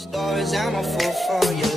Stories, I'm a for your.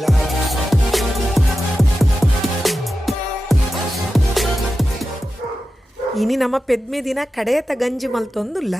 ಇನಿ ನಮ್ಮ ಪೆದ್ಮೆ ದಿನ ಕಡೆಯತ ಗಂಜಿ ಮಲ್ತೊಂದುಲ್ಲ.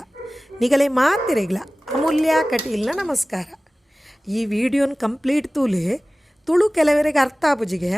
ನಿಗಲೆ ಮಾತಿರೆಗ್ಲ ಅಮೂಲ್ಯ ಕಟೀಲ್ನ ನಮಸ್ಕಾರ. ಈ ವಿಡಿಯೋನ ಕಂಪ್ಲೀಟ್ ತೂಲೆ ತುಳು ಕೆಲವರಿಗೆ ಅರ್ಥ ಆಪುಜಿಗೆ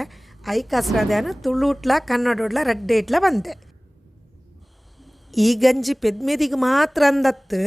ಐ ಕಸ್ರದ್ಯಾನ ತುಳುಟ್ಲ ಕನ್ನಡೋಡ್ಲ ರಡ್ಡೇಟ್ಲ ಬಂದೆ. ಈ ಗಂಜಿ ಪೆದ್ಮೆದಿಗೆ ಮಾತ್ರ ಅಂದತ್ತು.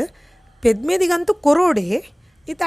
ಪೆದ್ಮೆದಿಗಂತೂ ಕೊರೋಡೆ ಇತ್ತ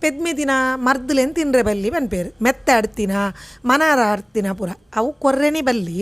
ಪೆದ್ಮೆ ದಿನ ಮರ್ದಲೆನ್ ತಿನ್ರೆ ಬಲ್ಲಿ ಬನ್ಪೇರು ಮೆತ್ತೆ ಅಡ್ತಿನ ಮನಾರ ಆಡ್ತಿನ ಪುರ. ಅವು ಕೊರ್ರೆನೆ ಬಲ್ಲಿ.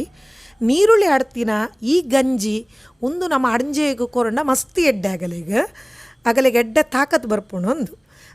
ನೀರುಳ್ಳಿ ಆಡ್ತಿನ ಈ ಗಂಜಿ ಒಂದು ನಮ್ಮ ಅಡ್ಂಜೆಗ್ ಕೊರಂಡ ಮಸ್ತಿ ಎಡ್ಡೆ ಆಗಲೇಗ ಆಗಲಿಗೆ ಎಡ್ಡೆ ತಾಕತ್ ಬರ್ಪುಣು ಒಂದು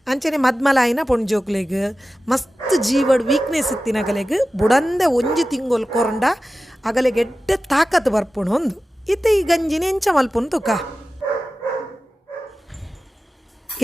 ಅಂಚನೆ ಮದ್ಮಲಾಯಿನ ಪೊಣ್ಜೋಕ್ಲೆಗ್ ಮಸ್ತ್ ಜೀವಡ್ ವೀಕ್ನೆಸ್ ಇತ್ತಿನಗಲೆಗ್ ಬುಡಂದೆ ಒಂಜಿ ತಿಂಗೊಲ್ ಕೊರಂಡ ಆಗಲಿಗೆ ಎಡ್ಡೆ ತಾಕತ್ ಬರ್ಪುಣು ಒಂದು ಇತ್ತ ಈ ಗಂಜಿನ ಎಂಚ ಮಲ್ಪುನು ತುಕ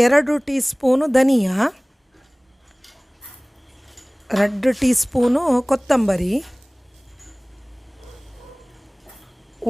ಎರಡು ಟೀ ಸ್ಪೂನು ಧನಿಯಾ ರೆಡ್ ಟೀ ಸ್ಪೂನು ಕೊತ್ತಂಬರಿ,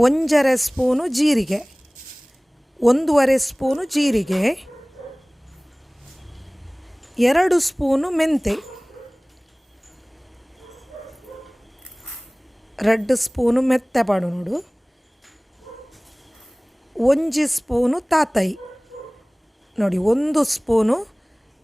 ಒಂಜರೆ ಸ್ಪೂನು ಜೀರಿಗೆ, ಒಂದೂವರೆ ಸ್ಪೂನು ಜೀರಿಗೆ, ಎರಡು ಸ್ಪೂನು ಮೆಂತೆ ರೆಡ್ ಸ್ಪೂನು ಮೆತ್ತೆ ಪಾಡು ನೋಡು, ಒಂಜಿ ಸ್ಪೂನು ತಾತೈ. ನೋಡಿ, ಒಂದು ಸ್ಪೂನು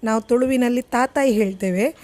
ನಾವು ತುಳುವಿನಲ್ಲಿ ತಾತಾಯಿ ಹೇಳ್ತೇವೆ.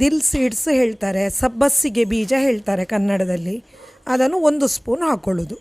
ದಿಲ್ ಸೀಡ್ಸ್ ಹೇಳ್ತಾರೆ, ಸಬ್ಬಸ್ಸಿಗೆ ಬೀಜ ಹೇಳ್ತಾರೆ ಕನ್ನಡದಲ್ಲಿ. ಅದನ್ನು ಒಂದು ಸ್ಪೂನ್ ಹಾಕ್ಕೊಳ್ಳೋದು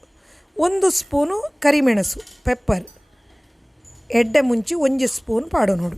ಒಂದು ಸ್ಪೂನು ಕರಿಮೆಣಸು, ಪೆಪ್ಪರ್. ಎಡ್ಡೆ ಮುಂಚಿ ಒಂದು ಸ್ಪೂನ್ ಪಾಡು ನೋಡು.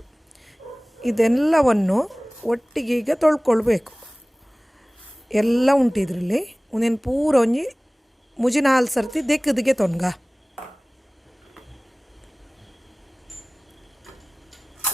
ಇದೆಲ್ಲವನ್ನು ಒಟ್ಟಿಗೆ ಈಗ ತೊಳ್ಕೊಳ್ಬೇಕು. ಎಲ್ಲ ಉಂಟು ಇದರಲ್ಲಿ. ಒಂದೇನು ಪೂರ ಒಂಜಿ ಮುಜಿ ನಾಲ್ಕು ಸರ್ತಿ ದೆಕ್ಕದಿಗೆ ತೊನ್ಗ.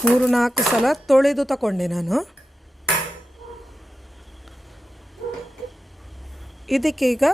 ಮೂರು ನಾಲ್ಕು ಸಲ ತೊಳೆದು ತಗೊಂಡೆ ನಾನು. ಇದಕ್ಕೆ ಈಗ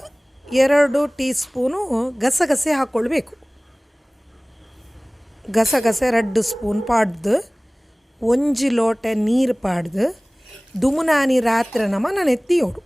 ಎರಡು ಟೀ ಸ್ಪೂನು ಗಸಗಸೆ ಹಾಕ್ಕೊಳ್ಬೇಕು ಗಸಗಸೆ ರೆಡ್ ಸ್ಪೂನ್ ಪಾಡ್ದು, ಒಂಜಿ ಲೋಟ ನೀರು ಪಾಡ್ದು, ದುಮುನಾನಿ ರಾತ್ರಿ ನಮ ನಾನು ಎತ್ತಿಯೋಡು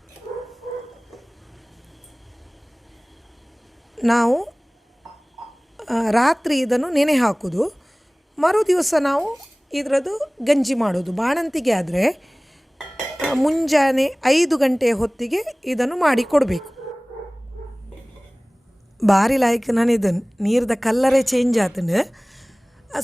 ನಾವು ರಾತ್ರಿ ಇದನ್ನು ನೆನೆ ಹಾಕೋದು. ಮರು ದಿವಸ ನಾವು ಇದರದ್ದು ಗಂಜಿ ಮಾಡೋದು. ಬಾಣಂತಿಗೆ ಆದರೆ ಮುಂಜಾನೆ ಐದು ಗಂಟೆ ಹೊತ್ತಿಗೆ ಇದನ್ನು ಮಾಡಿ ಕೊಡಬೇಕು. ಭಾರಿ ಲಾಯಕ್ ನಾನು ಇದನ್ನು ನೀರ್ದ ಕಲ್ಲರೇ ಚೇಂಜ್ ಆತಂಡು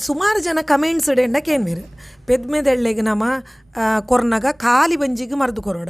ಸುಮಾರು ಜನ ಕಮೆಂಟ್ಸ್ ಇಡೆಂಡ ಕೇನ್ಮೇರು ಪೆದ್ಮೆದೆಳ್ಳೆಗೆ ನಮ್ಮ ಕೊರ್ನಾಗ ಖಾಲಿ ಬಂಜಿಗೆ ಮರೆದು ಕೊರೋಡ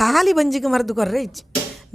ಖಾಲಿ ಬಂಜಿಗೆ ಮರೆದು ಕೊರ್ರೆ ಇಜ್ಜಿ.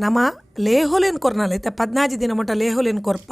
ನಮ್ಮ ಲೇಹೋಲೆನ್ ಕೊರ್ನಲ್ಲ ಐತೆ? ಪದ್ನಾಜಿ ದಿನ ಮಟ್ಟ ಲೇಹೊಲೇನು ಕೊರ್ಪ,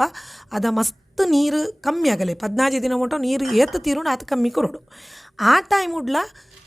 ಅದ ಮಸ್ತ್ ನೀರು ಕಮ್ಮಿ ಆಗಲೆ ಪದ್ನಾಜಿ ದಿನ ಮಟ್ಟ ನೀರು ಏತ ತೀರುಂಡು ಅದು ಕಮ್ಮಿ ಕೊರೋಡು. ಆ ಟೈಮ್ ಉಡ್ಲ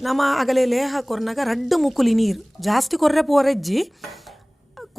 ನಮ್ಮ ಆಗಲೇ ಲೇಹ ಕೊರ್ನಾಗ ರಡ್ಡು ಮುಕುಲಿ ನೀರು, ಜಾಸ್ತಿ ಕೊರ್ರೆ ಪೋರೆಜ್ಜಿ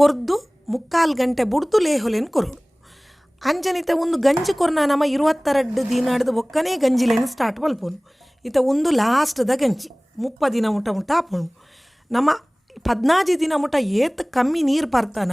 ಕೊರ್ದು ಮುಕ್ಕಾಲು ಗಂಟೆ ಬುಡ್ದು ಲೇಹೊಲೆನ್ ಕೊರೋಡು. ಅಂಜನಿತ ಒಂದು ಗಂಜಿ ಕೊರ್ನ ನಮ್ಮ ಇರುವತ್ತೆರಡು ದಿನ ಹಿಡ್ದು ಒಕ್ಕನೇ ಗಂಜಿಲೇನು ಸ್ಟಾರ್ಟ್ ಮಲ್ಪೋನು ಇತ ಒಂದು ಲಾಸ್ಟ್ದ ಗಂಜಿ, ಮುಪ್ಪ ದಿನ ಮುಟ ಮುಟ್ಟ ಹಾಪೋನು ನಮ್ಮ ಪದ್ನಾಜಿ ದಿನ ಮುಟ ಏತ್ ಕಮ್ಮಿ ನೀರು ಪರ್ತಾನ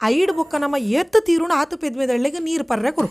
ಐಡ್ ಬೊಕ್ಕ ನಮ್ಮ ಏತ್ ತೀರುಣ ಆತು ಪೆದ್ಮೆದಳ್ಳಿಗೆ ನೀರು ಪರ್ರೆ ಕೊರು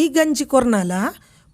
ಈ ಗಂಜಿ ಕೊರ್ನಲ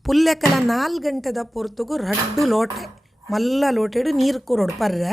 ಪುಲ್ಲೆಕಲ ನಾಲ್ಕು ಗಂಟೆದ ಪೊರ್ತುಗು ರಡ್ಡು ಲೋಟೆ, ಮಲ್ಲ ಲೋಟೆಡು ನೀರು ಕೊರೋಡು ಪರ್ರೆ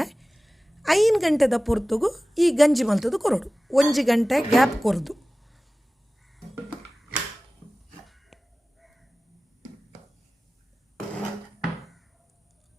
ಐದು ಗಂಟೆದ ಪೊರ್ತುಗು ಈ ಗಂಜಿ ಮಲ್ತದು ಕೊರೋಡು, ಒಂಜಿ ಗಂಟೆ ಗ್ಯಾಪ್ ಕೊರ್ದು.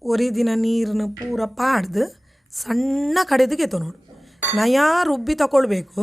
ಒರಿದಿನ ನೀರನ್ನು ಪೂರ ಪಾಡ್ದು ಸಣ್ಣ ಕಡೆದು ಗೆತ ನೋಡು. ನಯಾ ರುಬ್ಬಿ ತಗೊಳ್ಬೇಕು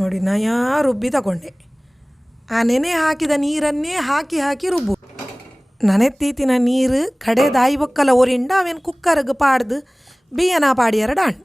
ನೋಡಿ, ನಯಾ ರುಬ್ಬಿ ತಗೊಂಡೆ ಆ ನೆನೆ ಹಾಕಿದ ನೀರನ್ನೇ ಹಾಕಿ ಹಾಕಿ ರುಬ್ಬು. ನನೆತ್ತೀತಿನ ನೀರು ಕಡೆ ದಾಯಿ ಬೊಕ್ಕಲ ಒರಿಂಡ ಅವೇನು ಕುಕ್ಕರ್ಗೆ ಪಾಡ್ದು ಪಾಡಿ ಪಾಡಿಯರ ಡಾಣ್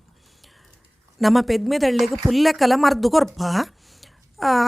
ನಮ್ಮ ಪೆದ್ಮೆದಳ್ಳಿಗೆ ಪುಲ್ಲೆಕ್ಕಲ ಮರ್ದು ಕೊರ್ಪ.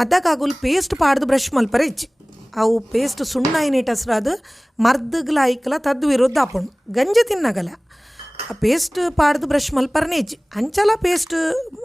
ಅದಕ್ಕಾಗುಲ್ ಪೇಸ್ಟ್ ಪಾಡ್ದು ಬ್ರಷ್ ಮಲ್ಪರ ಇಜ್ಜಿ ಅವು ಪೇಸ್ಟ್ ಸುಣ್ಣ ಏನಿಟ್ಟು ಅದು ಮರ್ದಗ್ಲ ಐಕ್ಲ ತದ್ದು ವಿರುದ್ಧ ಹಾಪುಂಡು ಗಂಜಿ ತಿನ್ನಗಲ. ಆ ಪೇಸ್ಟ್ ಪಾಡ್ದು ಬ್ರಷ್ ಮಲ್ಪರನೇ ಇಜ್ಜಿ. ಅಂಚಲ ಪೇಸ್ಟ್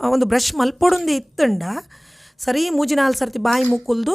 ಒಂದು ಬ್ರಷ್ ಮಲ್ಪೊಡುಂದೆ ಇತ್ತಂಡ, ಸರಿ ಮೂಜಿ ನಾಲ್ ಸರ್ತಿ ಬಾಯಿ ಮುಕ್ಕುಲ್ದು,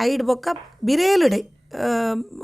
ಐಡ್ ಬೊಕ್ಕ ಬಿರೇಲುಡೆ.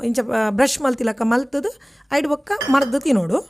ಇಂಚ ಬ್ರಷ್ ಮಲ್ತಿಲಕ್ಕ ಮಲ್ತದು, ಐಡ್ ಬೊಕ್ಕ ಮರ್ದು ತಿನ್ನೋಡು.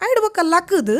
ಐಡ್ ಬೊಕ್ಕ ಲಕ್ಕದು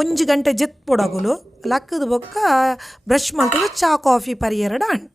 ಒಂಜಿ ಗಂಟೆ ಜೆತ್ ಪೊಡಗುಲು. ಲಕ್ಕದ ಬೊಕ್ಕ ಬ್ರಷ್ ಮಲ್ತದು ಚಾ ಕಾಫಿ ಪರಿಯರಡ ಹಣ್ಣು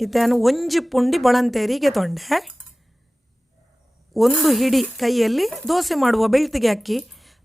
ಇತೇನು ಒಂಜಿ ಪುಂಡಿ ಬಳಂತೇರಿಗೆ ತೊಂಡೆ. ಒಂದು ಹಿಡಿ ಕೈಯಲ್ಲಿ ದೋಸೆ ಮಾಡುವ ಬೆಳ್ತಿಗೆ ಅಕ್ಕಿ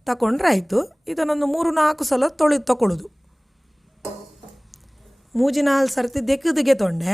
ತಗೊಂಡ್ರೆ ಆಯಿತು. ಇದನ್ನೊಂದು ಮೂರು ನಾಲ್ಕು ಸಲ ತೊಳಿ ತಗೊಳ್ಳೋದು ಮೂಜಿ ನಾಲ್ಕು ಸರ್ತಿ ದೆಕ್ಕದಿಗೆ ತೊಂಡೆ.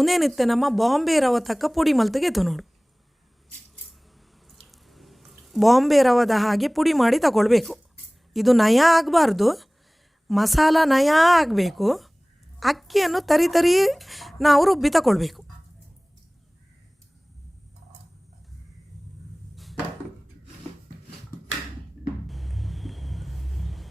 ಉನೇನಿತ್ತೆ ನಮ್ಮ ಬಾಂಬೆ ರವ ತಕ್ಕ ಪುಡಿ ಮಲ್ತಿಗೆ ನೋಡು. ಬಾಂಬೆ ರವದ ಹಾಗೆ ಪುಡಿ ಮಾಡಿ ತಗೊಳ್ಬೇಕು ಇದು ನಯ ಆಗಬಾರ್ದು. ಮಸಾಲ ನಯ ಆಗಬೇಕು. ಅಕ್ಕಿಯನ್ನು ತರಿ ತರಿ ನಾವು ರುಬ್ಬಿ ತಗೊಳ್ಬೇಕು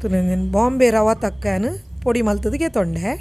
ತುನಿಂದಿನ ಬಾಂಬೆ ರವ ತಕ್ಕನು ಪುಡಿ ಮಲ್ತದಿಗೆ ತೊಂಡೆ.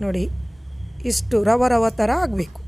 ನೋಡಿ, ಇಷ್ಟು ರವ ರವ ಥರ ಆಗಬೇಕು.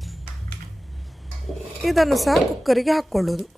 ಇದನ್ನು ಸಹ ಕುಕ್ಕರಿಗೆ ಹಾಕ್ಕೊಳ್ಳೋದು.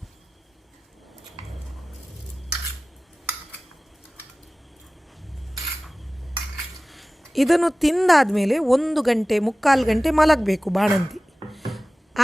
ಇದನ್ನು ತಿಂದಾದಮೇಲೆ ಒಂದು ಗಂಟೆ, ಮುಕ್ಕಾಲು ಗಂಟೆ ಮಲಗಬೇಕು ಬಾಣಂತಿ.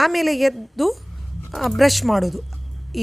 ಆಮೇಲೆ ಎದ್ದು ಬ್ರಷ್ ಮಾಡೋದು.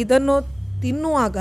ಇದನ್ನು ತಿನ್ನುವಾಗ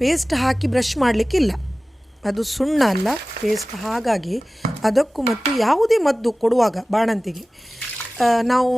ಪೇಸ್ಟ್ ಹಾಕಿ ಬ್ರಷ್ ಮಾಡಲಿಕ್ಕಿಲ್ಲ ಅದು ಸುಣ್ಣ ಅಲ್ಲ ಪೇಸ್ಟ್ ಹಾಗಾಗಿ ಅದಕ್ಕೂ ಮತ್ತು ಯಾವುದೇ ಮದ್ದು ಕೊಡುವಾಗ ಬಾಣಂತಿಗೆ. ನಾವು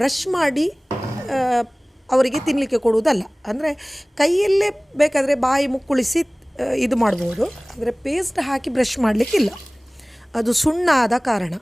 ಬ್ರಷ್ ಮಾಡಿ ಅವರಿಗೆ ತಿನ್ನಲಿಕ್ಕೆ ಕೊಡುವುದಲ್ಲ. ಅಂದರೆ ಕೈಯಲ್ಲೇ ಬೇಕಾದರೆ ಬಾಯಿ ಮುಕ್ಕುಳಿಸಿ ಇದು ಮಾಡ್ಬೋದು. ಅಂದರೆ ಪೇಸ್ಟ್ ಹಾಕಿ ಬ್ರಷ್ ಮಾಡಲಿಕ್ಕಿಲ್ಲ ಅದು ಸುಣ್ಣ ಆದ ಕಾರಣ.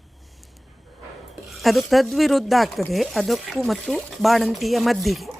ಅದು ತದ್ವಿರುದ್ಧ ಆಗ್ತದೆ. ಅದಕ್ಕೂ ಮತ್ತು ಬಾಣಂತಿಯ ಮದ್ದಿಗೆ.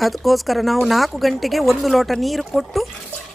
ಅದಕ್ಕೋಸ್ಕರ ನಾವು ನಾಲ್ಕು ಗಂಟೆಗೆ ಒಂದು ಲೋಟ ನೀರು ಕೊಟ್ಟು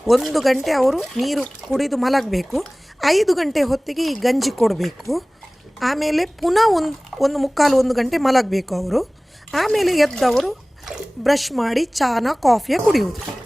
ಒಂದು ಗಂಟೆ ಅವರು ನೀರು ಕುಡಿದು ಮಲಗಬೇಕು. ಐದು ಗಂಟೆ ಹೊತ್ತಿಗೆ ಈ ಗಂಜಿ ಕೊಡಬೇಕು. ಆಮೇಲೆ ಪುನಃ ಒಂದು ಒಂದು ಮುಕ್ಕಾಲು ಒಂದು ಗಂಟೆ ಮಲಗಬೇಕು ಅವರು. ಆಮೇಲೆ ಎದ್ದವರು ಬ್ರಷ್ ಮಾಡಿ, ಚಾನ, ಕಾಫಿಯ ಕುಡಿಯುವುದು.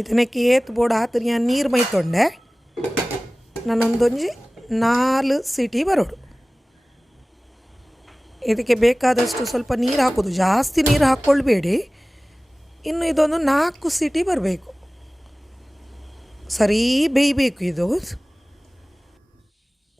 ಇದನ್ನಕ್ಕೆ ಏತ್ ಬೋಡ ಆತು ನಾನು ನೀರು ಮೈತೊಂಡೆ ನಾನೊಂದೊಂಜಿ ನಾಲ್ ಸಿಟಿ ಬರೋಡು. ಇದಕ್ಕೆ ಬೇಕಾದಷ್ಟು ಸ್ವಲ್ಪ ನೀರು ಹಾಕೋದು. ಜಾಸ್ತಿ ನೀರು ಹಾಕ್ಕೊಳ್ಬೇಡಿ ಇನ್ನು ಇದೊಂದು ನಾಲ್ಕು ಸಿಟಿ ಬರಬೇಕು. ಸರಿ ಬೇಯಬೇಕು ಇದು.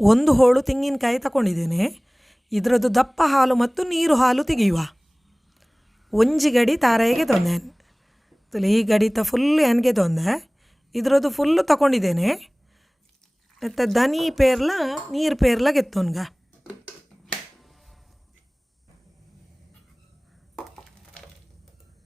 ಒಂದು ಹೋಳು ತೆಂಗಿನಕಾಯಿ ತಗೊಂಡಿದ್ದೇನೆ ಇದರದ್ದು ದಪ್ಪ ಹಾಲು ಮತ್ತು ನೀರು ಹಾಲು ತೆಗೆಯುವ. ಒಂಜಿ ಗಡಿ ತಾರಾಯಿಗೆ ತೊಂದೆ ತುಲಿ, ಈ ಗಡಿತ ಫುಲ್ ನನಗೆ ತೊಂದೆ? ಇದರದ್ದು ಫುಲ್ಲು ತಗೊಂಡಿದ್ದೇನೆ ಮತ್ತು ದನಿ ಪೇರ್ಲ, ನೀರು ಪೇರ್ಲ ಗೆತ್ತೋನ್ಗ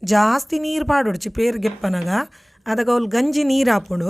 ಜಾಸ್ತಿ ನೀರು ಪಾಡೊಡ್ಚಿ ಪೇರ್ ಗೆಪ್ಪನಾಗ ಅದಕ್ಕೆ ಅವ್ಳು ಗಂಜಿ ನೀರು ಹಾಕೊಂಡು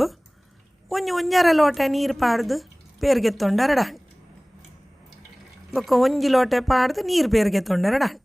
ಒಂಜಿ ಒಂಜಾರ ಲೋಟ ನೀರು ಪಾಡ್ದು ಪೇರ್ಗೆತ್ತೊಂಡ ಗೆತ್ತೊಂಡ ಎರಡಾಣ್ ಬೊಕ್ಕ ಒಂಜಿ ಲೋಟ ಪಾಡ್ದು ನೀರು ಪೇರ್ ಗೆತ್ತೊಂಡ ಎರಡಾಣ್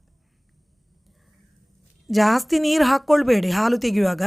ಜಾಸ್ತಿ ನೀರು ಹಾಕ್ಕೊಳ್ಬೇಡಿ ಹಾಲು ತೆಗೆಯುವಾಗ.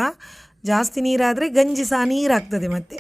ಜಾಸ್ತಿ ನೀರಾದರೆ ಗಂಜಿ ಸಹ ನೀರಾಗ್ತದೆ ಮತ್ತೆ.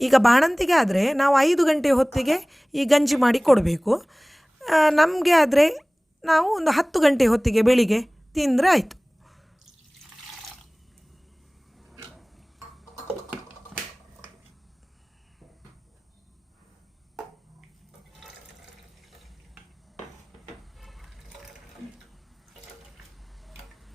ಈಗ ಬಾಣಂತಿಗೆ ಆದರೆ ನಾವು ಐದು ಗಂಟೆ ಹೊತ್ತಿಗೆ ಈ ಗಂಜಿ ಮಾಡಿ ಕೊಡಬೇಕು. ನಮಗೆ ಆದರೆ ನಾವು ಒಂದು ಹತ್ತು ಗಂಟೆ ಹೊತ್ತಿಗೆ ಬೆಳಿಗ್ಗೆ ತಿಂದರೆ ಆಯಿತು.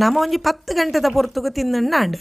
ನಮ್ಮ ಒಂಜಿ ಪತ್ತು ಗಂಟೆದ ಪೊರ್ತುಗು ತಿಂದಣ್ಣಾಂಡ್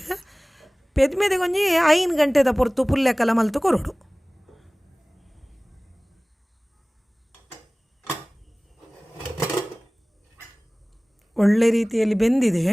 ಪೆದ್ಮೆದೆಗೆ ಒಂಜಿ ಐನು ಗಂಟೆದ ಪೊರ್ತು ಪುಲ್ಲೆಕಲ ಮಲ್ತು ಕೊರೋಡು. ಒಳ್ಳೆ ರೀತಿಯಲ್ಲಿ ಬೆಂದಿದೆ.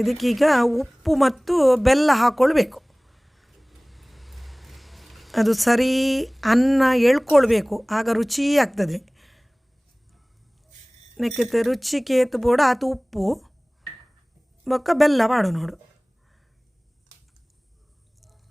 ಇದಕ್ಕೀಗ ಉಪ್ಪು ಮತ್ತು ಬೆಲ್ಲ ಹಾಕ್ಕೊಳ್ಬೇಕು ಅದು ಸರಿ ಅನ್ನ ಎಳ್ಕೊಳ್ಬೇಕು. ಆಗ ರುಚಿ ಆಗ್ತದೆ. ನೆಕ್ಕಿತ್ತೆ ರುಚಿ ಏತು ಬೋಡ ಆತು ಉಪ್ಪು, ಬೊಕ್ಕ ಬೆಲ್ಲ ಮಾಡು ನೋಡು.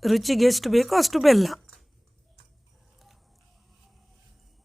ರುಚಿಗೆ ಎಷ್ಟು ಬೇಕೋ ಅಷ್ಟು ಬೆಲ್ಲ.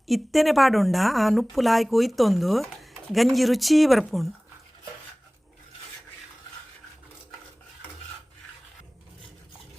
ಇತ್ತೇನೆ ಪಾಡುಂಡ, ಆ ನುಪ್ಪು ಲಾಯ್ಕು ಇತ್ತೊಂದು, ಗಂಜಿ ರುಚಿ ಬರ್ಪುಂಡು.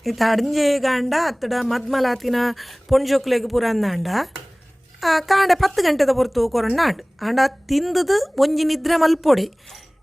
ಇತ್ತ ಅಡ್ಂಜೆ ಗಾಂಡ, ಅತ್ತಡ ಮದ್ಮಲಾತಿನ ಪೊಂಜೋಕ್ಲೆಗ್ ಪೂರ ಅಂದಾಂಡ. ಕಾಂಡೆ ಪತ್ತು ಗಂಟೆದ ಪೊರ್ತು ಕೊರಣ್ಣ ಆಂಡ್ ತಿಂದದು ಒಂಜಿ ನಿದ್ರೆ ಮಲ್ಪೊಡಿ.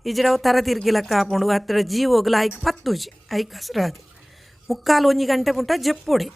ಇಜಿಡವು ತರ ತಿರ್ಗಿಲಕ್ಕ ಹಾಕೊಂಡು ಹತ್ತಿರ ಜೀವೋಗ್ಲ ಐಕ್ ಪತ್ತುಜಿ ಐಕ್ ಹಸ್ರಾದು. ಮುಕ್ಕಾಲು ಒಂಜಿ ಗಂಟೆ ಪುಂಟ ಜಪ್ಪೊಡಿ.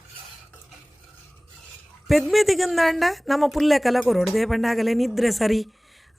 ಪೆದ್ಮೆ ದಿಗಂದಾಂಡ ನಮ್ಮ ಪುಲ್ಲೆ ಕಲ ಕೊರೋಡು. ದೇಪಂಡಾಗಲೇ ನಿದ್ರೆ ಸರಿ.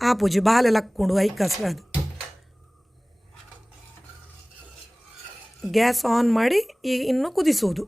ಆ ಪೂಜೆ ಬಾಲೆ ಲಕ್ಕೊಂಡು. ಐಕ್ ಗ್ಯಾಸ್ ಆನ್ ಮಾಡಿ ಈಗ ಇನ್ನು ಕುದಿಸುವುದು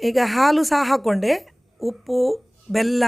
ಈಗ ಹಾಲು ಸಹ ಹಾಕ್ಕೊಂಡೆ ಉಪ್ಪು, ಬೆಲ್ಲ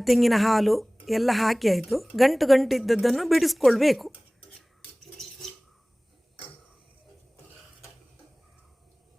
ತೆಂಗಿನ ಹಾಲು ಎಲ್ಲ ಹಾಕಿ ಆಯಿತು. ಗಂಟು ಗಂಟು ಇದ್ದದ್ದನ್ನು ಬಿಡಿಸ್ಕೊಳ್ಬೇಕು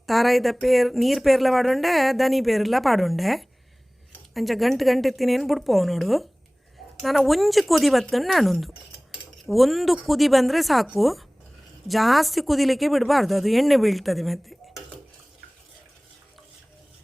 ತಾರಾಯ್ದ ಪೇರ್, ನೀರು ಪೇರ್ಲ ಪಾಡುಂಡೆ, ದನಿ ಪೇರ್ಲ ಪಾಡೊಂಡೆ. ಅಂಚ ಗಂಟು ಗಂಟು ತಿನ್ನೇನು ಬಿಡ್ಪೋ ನೋಡು. ನಾನು ಒಂಜಿ ಕುದಿ ಬತ್ತಂಡು ನಾನೊಂದು. ಒಂದು ಕುದಿ ಬಂದರೆ ಸಾಕು. ಜಾಸ್ತಿ ಕುದಿಲಿಕ್ಕೆ ಬಿಡಬಾರ್ದು. ಅದು ಎಣ್ಣೆ ಬೀಳ್ತದೆ ಮತ್ತೆ.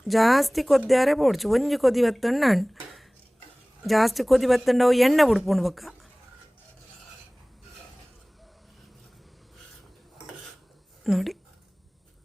ಜಾಸ್ತಿ ಕೊದ್ದಾರೆ ಬೋಡ್ಚು ಒಂಜಿ ಕೊದಿ ಬತ್ತಣ್ಣ ಹಣ್ಣು ಜಾಸ್ತಿ ಕೊದಿ ಬತ್ತಣ್ಣ ಎಣ್ಣೆ ಉಡ್ಕೊಂಡು ಬೊಕ್ಕ ನೋಡಿ.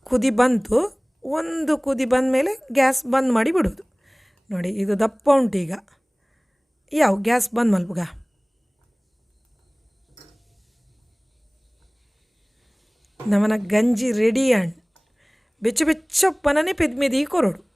ಕುದಿ ಬಂತು. ಒಂದು ಕುದಿ ಬಂದ ಮೇಲೆ ಗ್ಯಾಸ್ ಬಂದ್ ಮಾಡಿ ಬಿಡೋದು. ನೋಡಿ, ಇದು ದಪ್ಪ ಉಂಟು ಈಗ. ಯಾವ ಗ್ಯಾಸ್ ಬಂದ್ ಮಲ್ಪಗ? ನಮನ ಗಂಜಿ ರೆಡಿ ಅಂಡ್ ಬೆಚ್ಚ ಬೆಚ್ಚಪ್ಪನೇ ಪೆದ್ಮೆದಿ ಕೊರೋಡು.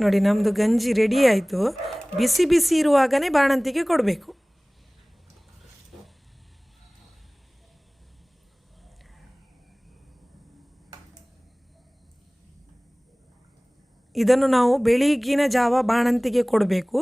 ನೋಡಿ ನಮ್ಮದು ಗಂಜಿ ರೆಡಿ ಆಯಿತು. ಬಿಸಿ ಬಿಸಿ ಇರುವಾಗಲೇ ಬಾಣಂತಿಗೆ ಕೊಡಬೇಕು. ಇದನ್ನು ನಾವು ಬೆಳಿಗ್ಗಿನ ಜಾವ ಬಾಣಂತಿಗೆ ಕೊಡಬೇಕು.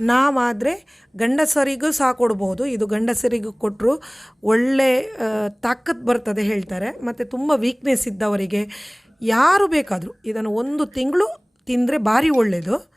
ನಾವಾದರೆ ಗಂಡಸರಿಗೂ ಸಹ ಕೊಡ್ಬೋದು. ಇದು ಗಂಡಸರಿಗೂ ಕೊಟ್ಟರು ಒಳ್ಳೆ ತಾಕತ್ತು ತಾಕತ್ ಬರ್ತದೆ ಹೇಳ್ತಾರೆ. ಮತ್ತು ತುಂಬ ವೀಕ್ನೆಸ್ ಇದ್ದವರಿಗೆ ಯಾರು ಬೇಕಾದರೂ ಇದನ್ನು ಒಂದು ತಿಂಗಳು ತಿಂದರೆ ಭಾರಿ ಒಳ್ಳೆಯದು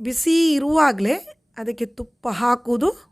ಬಿಸಿ ಇರುವಾಗಲೇ ಅದಕ್ಕೆ ತುಪ್ಪ ಹಾಕುವುದು.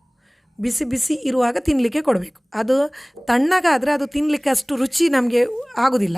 ಬಿಸಿ ಬಿಸಿ ಇರುವಾಗ ತಿನ್ನಲಿಕ್ಕೆ ಕೊಡಬೇಕು. ಅದು ತಣ್ಣಗಾದರೆ ಅದು ತಿನ್ನಲಿಕ್ಕೆ ಅಷ್ಟು ರುಚಿ ನಮಗೆ ಆಗೋದಿಲ್ಲ.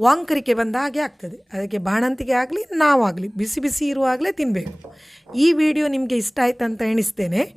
ವಾಂಕರಿಕೆ ಬಂದ ಹಾಗೆ ಆಗ್ತದೆ. ಅದಕ್ಕೆ ಬಾಣಂತಿಗೆ ಆಗಲಿ, ನಾವಾಗಲಿ ಬಿಸಿ ಬಿಸಿ ಇರುವಾಗಲೇ ತಿನ್ನಬೇಕು ಈ ವಿಡಿಯೋ ನಿಮಗೆ ಇಷ್ಟ ಆಯ್ತು ಅಂತ ಎಣಿಸ್ತೇನೆ.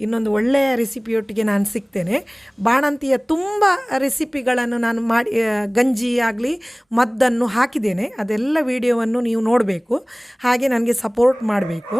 ಇನ್ನೊಂದು ಒಳ್ಳೆಯ ರೆಸಿಪಿಯೊಟ್ಟಿಗೆ ನಾನು ಸಿಗ್ತೇನೆ. ಬಾಣಂತಿಯ ತುಂಬ ರೆಸಿಪಿಗಳನ್ನು ನಾನು ಮಾಡಿ ಗಂಜಿ ಆಗಲಿ, ಮದ್ದನ್ನು ಹಾಕಿದ್ದೇನೆ. ಅದೆಲ್ಲ ವಿಡಿಯೋವನ್ನು ನೀವು ನೋಡಬೇಕು. ಹಾಗೆ ನನಗೆ ಸಪೋರ್ಟ್ ಮಾಡಬೇಕು.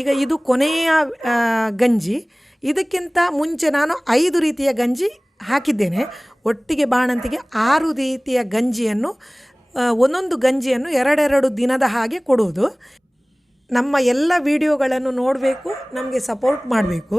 ಈಗ ಇದು ಕೊನೆಯ ಗಂಜಿ. ಇದಕ್ಕಿಂತ ಮುಂಚೆ ನಾನು ಐದು ರೀತಿಯ ಗಂಜಿ ಹಾಕಿದ್ದೇನೆ. ಒಟ್ಟಿಗೆ ಬಾಣಂತಿಗೆ ಆರು ರೀತಿಯ ಗಂಜಿಯನ್ನು ಒಂದೊಂದು ಗಂಜಿಯನ್ನು ಎರಡೆರಡು ದಿನದ ಹಾಗೆ ಕೊಡುವುದು. ನಮ್ಮ ಎಲ್ಲ ವಿಡಿಯೋಗಳನ್ನು ನೋಡಬೇಕು, ನಮಗೆ ಸಪೋರ್ಟ್ ಮಾಡಬೇಕು.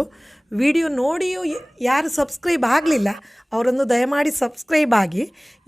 ವಿಡಿಯೋ ನೋಡಿಯೂ ಯಾರು ಸಬ್ಸ್ಕ್ರೈಬ್ ಆಗಲಿಲ್ಲ, ಅವರನ್ನು ದಯಮಾಡಿ ಸಬ್ಸ್ಕ್ರೈಬ್ ಆಗಿ.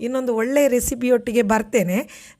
ಇನ್ನೊಂದು ಒಳ್ಳೆಯ ರೆಸಿಪಿಯೊಟ್ಟಿಗೆ ಬರ್ತೇನೆ.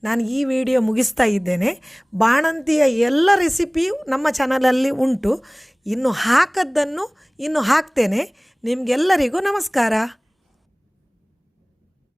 ನಾನು ಈ ವಿಡಿಯೋ ಮುಗಿಸ್ತಾ ಇದ್ದೇನೆ. ಬಾಣಂತಿಯ ಎಲ್ಲ ರೆಸಿಪಿಯು ನಮ್ಮ ಚಾನಲಲ್ಲಿ ಉಂಟು. ಇನ್ನು ಹಾಕದ್ದನ್ನು ಇನ್ನು ಹಾಕ್ತೇನೆ. ನಿಮಗೆಲ್ಲರಿಗೂ ನಮಸ್ಕಾರ.